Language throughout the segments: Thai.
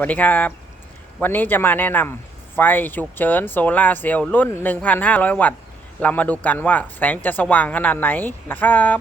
วัสดีครับ วันนี้จะมาแนะนำไฟฉุกเฉินโซลาเซลล์รุ่น 1,500 วัตต์ เรามาดูกันว่าแสงจะสว่างขนาดไหนนะครับ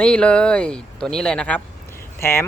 นี่เลยตัวนี้เลยนะครับ แถม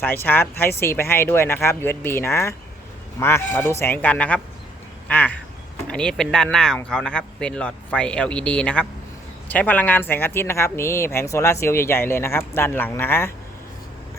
สายชาร์จ Type C ไปให้ด้วยนะครับ USB นะ มามาดูแสงกันนะครับ อะ อันนี้เป็นด้านหน้าของเขานะครับ เป็นหลอดไฟ LED นะครับ ใช้พลังงานแสงอาทิตย์นะครับ นี่แผงโซลาเซลล์ใหญ่ๆเลยนะครับ ด้านหลังนะฮะ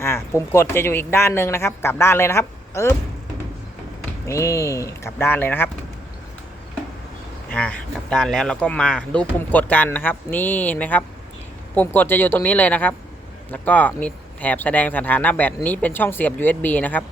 อ่าปุ่มกดจะอยู่อีกด้านหนึ่งนะครับ กลับด้านเลยนะครับอึ๊บนี่กลับด้านเลยนะครับอ่ากลับด้านแล้วเราก็มาดูปุ่มกดกันนะครับ นี่เห็นไหมครับ ปุ่มกดจะอยู่ตรงนี้เลยนะครับ แล้วก็มีแถบแสดงสถานะแบตนี้เป็นช่องเสียบ USB นะครับ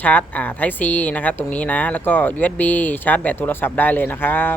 ชาร์จอ่า Type C นะครับ ตรงนี้นะ แล้วก็ USB ชาร์จแบตโทรศัพท์ได้เลยนะครับ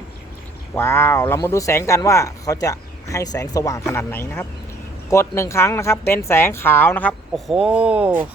ว้าว เรามาดูแสงกันว่าเขาจะให้แสงสว่างขนาดไหนนะครับ กดหนึ่งครั้งนะครับ เป็นแสงขาวนะครับ โอ้โห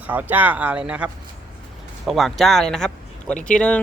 ขาวจ้าอะไรนะครับสว่างจ้าเลยนะครับ กดอีกทีนึง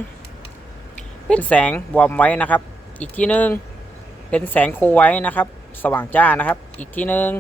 เป็นแสงวอมไว้นะครับ อีกทีนึง เป็นแสงคูไว้นะครับ สว่างจ้านะครับ อีกทีนึง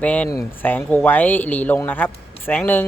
เป็นแสงคูไว้หลีลงนะครับ แสงหนึ่ง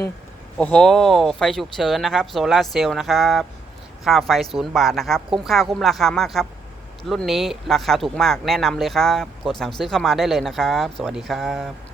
โอ้โห ไฟฉุกเฉินนะครับ โซลาเซลล์นะครับ ค่าไฟศูนย์บาทนะครับ คุ้มค่าคุ้มราคามากครับ รุ่นนี้ราคาถูกมากแนะนำเลยครับ กดสั่งซื้อเข้ามาได้เลยนะครับ สวัสดีครับ